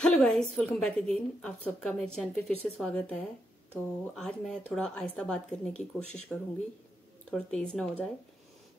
Hello guys welcome back again आप सबका मेरे चैनल पे फिर से स्वागत है। तो आज मैं थोड़ा आहिस्ता बात करने की कोशिश करूँगी। थोड़ा तेज ना हो जाए।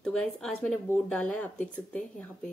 तो गाइस आज मैंने बोर्ड डाला है, आप देख सकते हैं, यहाँ पे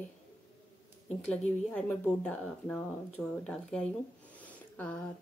इंक लगी हुई है। आज मैं बोर्ड अपना जो डाल के आई हूँ।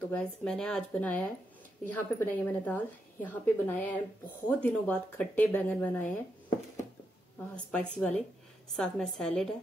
तो गाइस मैंने आज बनाया है। यहाँ पे बनाई है मैंने दाल। यहाँ पे बनाया है, बहुत दिनों बाद खट्टे बैंगन बनाए हैं। स्पाइसी वाले। साथ में सैलेड है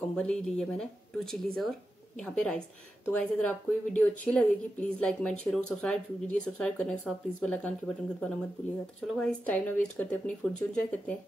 कम्बली ली है मैंने टू चिलीज और। यहाँ पे राइस तो गाइस अगर आपको ये वीडियो अच्छी लगेगी प्लीज़ लाइक मेंट शेयर और सब्सक्राइब कीजिए सब्सक्राइब करने के साथ प्लीज़ बेल आइकन के बटन को दबाना मत भूलिएगा। तो चलो गाइस टाइम ना वेस्ट करते अपनी फ़ूड जो एंजॉय करते हैं।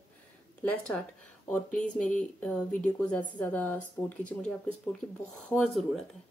लेट्स स्टार्ट और प्लीज़ मेरी वीडियो को ज़्यादा से ज़्यादा सपोर्ट कीजिए। मुझे आपके सपोर्ट की बहुत ज़रूरत है।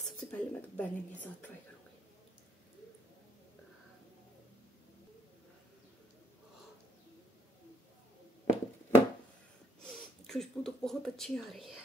सबसे पहले मैं तो बैंगन के साथ ट्राई करूँगी खुशबू तो बहुत अच्छी आ रही है।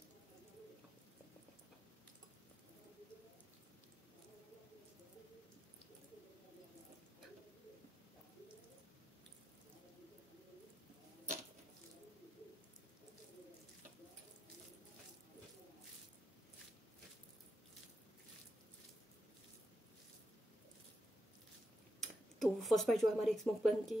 तो फ़र्स्ट बाइट जो है हमारे स्मोक पैन की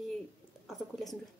आप सबको लेसन जो है।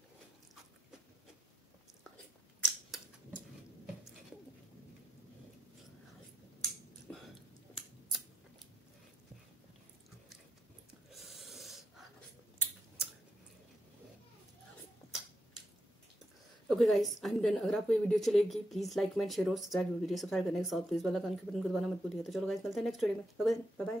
Okay guys I am done अगर आपको ये वीडियो चलेगी प्लीज़ लाइक मैं शेयर और सब्सक्राइब वीडियो सब्सक्राइब करने के साथ प्लीज़ वाला कान के बटन को दबाना मत भूलिए। तो चलो गाइस मिलते हैं नेक्स्ट वीडियो में। Bye bye